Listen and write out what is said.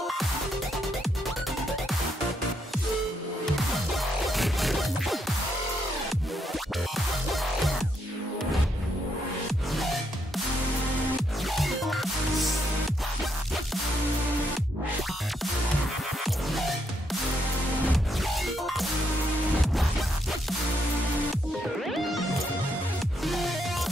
Oh.